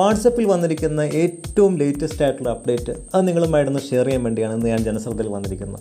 വാട്സപ്പിൽ വന്നിരിക്കുന്ന ഏറ്റവും ലേറ്റസ്റ്റ് ആയിട്ടുള്ള അപ്ഡേറ്റ് അത് നിങ്ങളുമായിട്ടൊന്ന് ഷെയർ ചെയ്യാൻ വേണ്ടിയാണ് ഇന്ന് ഞാൻ ജനശ്രദ്ധയിൽ വന്നിരിക്കുന്നത്.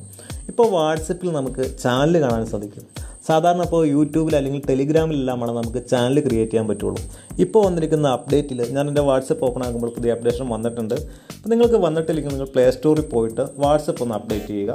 ഇപ്പോൾ വാട്സപ്പിൽ നമുക്ക് ചാനൽ കാണാൻ സാധിക്കും. സാധാരണ ഇപ്പോൾ യൂട്യൂബിൽ അല്ലെങ്കിൽ ടെലിഗ്രാമിലെല്ലാമാണ് നമുക്ക് ചാനൽ ക്രിയേറ്റ് ചെയ്യാൻ പറ്റുള്ളൂ. ഇപ്പോൾ വന്നിരിക്കുന്ന അപ്ഡേറ്റിൽ ഞാൻ എന്റെ വാട്സപ്പ് ഓപ്പൺ ആകുമ്പോൾ പുതിയ അപ്ഡേഷൻ വന്നിട്ടുണ്ട്. അപ്പോൾ നിങ്ങൾക്ക് വന്നിട്ടില്ലെങ്കിൽ നിങ്ങൾ പ്ലേ സ്റ്റോറിൽ പോയിട്ട് വാട്സപ്പ് ഒന്ന് അപ്ഡേറ്റ് ചെയ്യുക.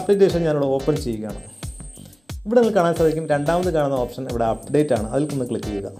അപ്ഡേറ്റേഷൻ ഞാനിവിടെ ഓപ്പൺ ചെയ്യുകയാണ്. ഇവിടെ നിങ്ങൾക്ക് കാണാൻ സാധിക്കും രണ്ടാമത് കാണുന്ന ഓപ്ഷൻ ഇവിടെ അപ്ഡേറ്റ് ആണ്. അതിൽ ഒന്ന് ക്ലിക്ക് ചെയ്യുക.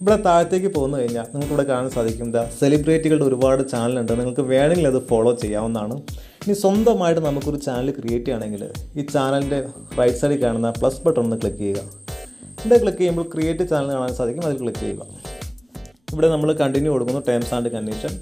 ഇവിടെ താഴത്തേക്ക് പോകുന്നു കഴിഞ്ഞാൽ നിങ്ങൾക്ക് ഇവിടെ കാണാൻ സാധിക്കും. ദ സെലിബ്രിറ്റികളുടെ ഒരുപാട് ചാനലുണ്ട് നിങ്ങൾക്ക് വേണമെങ്കിൽ അത് ഫോളോ ചെയ്യാവുന്നതാണ്. ഇനി സ്വന്തമായിട്ട് നമുക്കൊരു ചാനൽ ക്രിയേറ്റ് ചെയ്യണമെങ്കിൽ ഈ ചാനലിന്റെ റൈറ്റ് സൈഡിൽ കാണുന്ന പ്ലസ് ബട്ടൺ ഒന്ന് ക്ലിക്ക് ചെയ്യുക. ഇവിടെ ക്ലിക്ക് ചെയ്യുമ്പോൾ ക്രിയേറ്റ് ചാനൽ കാണാൻ സാധിക്കും. അതിൽ ക്ലിക്ക് ചെയ്യുക. ഇവിടെ നമ്മൾ കണ്ടിന്യൂ കൊടുക്കുന്നു ടേംസ് ആൻഡ് കണ്ടീഷൻ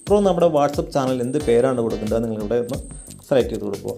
അപ്പോൾ നമ്മുടെ വാട്സപ്പ് ചാനൽ എന്ത് പേരാണ് കൊടുക്കേണ്ടത് നിങ്ങളിവിടെ ഒന്ന് സെലക്ട് ചെയ്ത് കൊടുക്കുക.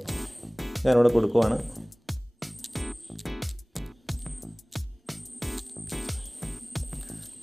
ഞാനിവിടെ കൊടുക്കുവാണ്.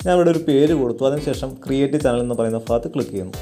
ഞാൻ ഇവിടെ ഒരു പേര് കൊടുത്തു. അതിനുശേഷം ക്രിയേറ്റ് ചാനൽ എന്ന് പറയുന്ന ഭാഗത്ത് ക്ലിക്ക് ചെയ്യുന്നു.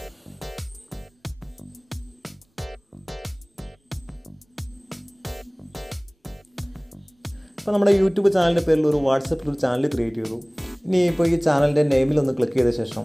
ഇപ്പോൾ നമ്മുടെ യൂട്യൂബ് ചാനലിന്റെ പേരിൽ ഒരു വാട്സപ്പിൽ ഒരു ചാനൽ ക്രിയേറ്റ് ചെയ്തു. ഇനി ഇപ്പോൾ ഈ ചാനലിന്റെ നെയിമിൽ ഒന്ന് ക്ലിക്ക് ചെയ്ത ശേഷം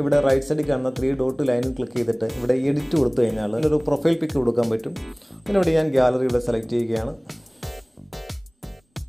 ഇവിടെ റൈറ്റ് സൈഡിൽ കാണുന്ന ത്രീ ഡോട്ട് ലൈനിൽ ക്ലിക്ക് ചെയ്തിട്ട് ഇവിടെ എഡിറ്റ് കൊടുത്തു കഴിഞ്ഞാൽ ഒരു പ്രൊഫൈൽ പിക്ക് കൊടുക്കാൻ പറ്റും. അതിനിവിടെ ഞാൻ ഗാലറി ഇവിടെ സെലക്ട് ചെയ്യുകയാണ്.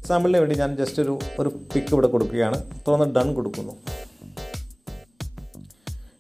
എക്സാമ്പിളിന് വേണ്ടി ഞാൻ ജസ്റ്റ് ഒരു ഒരു പിക്ക് ഇവിടെ കൊടുക്കുകയാണ്. തുറന്ന് ഡൺ കൊടുക്കുന്നു.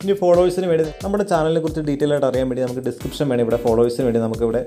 ഇനി ഫോളോവേഴ്സിന് വേണ്ടി നമ്മുടെ ചാനലിനെ കുറിച്ച് ഡീറ്റെയിൽ ആയിട്ട് അറിയാൻ വേണ്ടി നമുക്ക് ഡിസ്ക്രിപ്ഷൻ വേണം ഇവിടെ. ഫോളോവേഴ്സിന് വേണ്ടി നമുക്ക് ഇവിടെ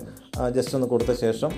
ജസ്റ്റ് ഒന്ന് കൊടുത്ത ശേഷം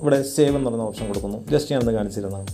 ഇവിടെ സേവ് എന്ന് പറയുന്ന ഓപ്ഷൻ കൊടുക്കുന്നു. ജസ്റ്റ് ഞാനൊന്ന് കാണിച്ചിരുന്നതാണ്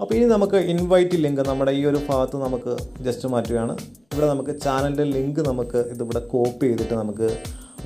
അപ്പോൾ ഇനി നമുക്ക് ഇൻവൈറ്റ് ലിങ്ക് നമ്മുടെ ഈ ഒരു ഭാഗത്ത് നമുക്ക് ജസ്റ്റ് മാറ്റുകയാണ്. ഇവിടെ നമുക്ക് ചാനലിന്റെ ലിങ്ക് നമുക്ക് ഇതിവിടെ കോപ്പി ചെയ്തിട്ട് നമുക്ക്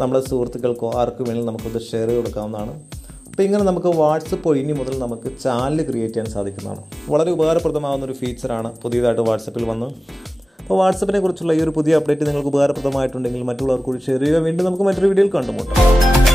നമ്മുടെ സുഹൃത്തുക്കൾക്കോ ആർക്കും വേണമെങ്കിലും നമുക്കത് ഷെയർ ചെയ്ത് കൊടുക്കാവുന്നതാണ്. അപ്പോൾ ഇങ്ങനെ നമുക്ക് വാട്സപ്പ് ഇനി മുതൽ നമുക്ക് ചാനൽ ക്രിയേറ്റ് ചെയ്യാൻ സാധിക്കുന്നതാണ്. വളരെ ഉപകാരപ്രദമാകുന്ന ഒരു ഫീച്ചറാണ് പുതിയതായിട്ട് വാട്സപ്പിൽ വന്ന്. അപ്പോൾ വാട്സപ്പിനെ കുറിച്ചുള്ള ഈ ഒരു പുതിയ അപ്ഡേറ്റ് നിങ്ങൾക്ക് ഉപകാരപ്രദമായിട്ടുണ്ടെങ്കിൽ മറ്റുള്ളവർക്ക് കൂടി ഷെയർ ചെയ്യുക. വേണ്ടി നമുക്ക് മറ്റൊരു വീഡിയോയിൽ കണ്ടുമുട്ടാം.